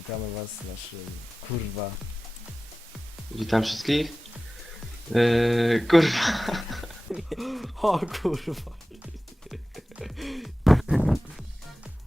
Witamy was w naszym kurwa. Witam wszystkich. Yy, kurwa. O kurwa.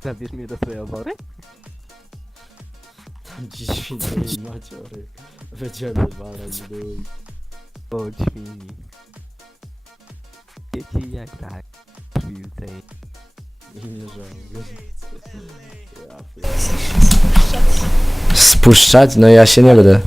Zabierz mnie do swojej obory? Dziś świętej maciory. Będziemy walać dół. O świni. Dzieci jak tak. Więcej. I nie żałuję. Spuszczać? No ja się nie będę.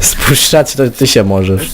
Spuszczać to ty się możesz.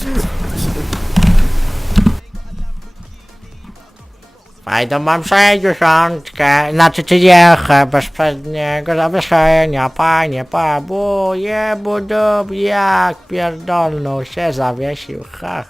Fajną mam sześćdziesiątkę, znaczy trzydziechę bez przedniego zawieszenia, panie Pablo, jebu dub, jak pierdolną się zawiesił, ha.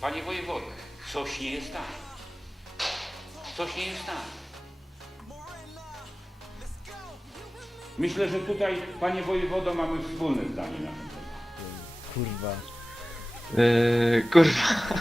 Panie wojewodo, coś nie jest tak. Coś nie jest tak. Myślę, że tutaj, panie wojewodo, mamy wspólne zdanie na ten temat. Kurwa. Yy, kurwa.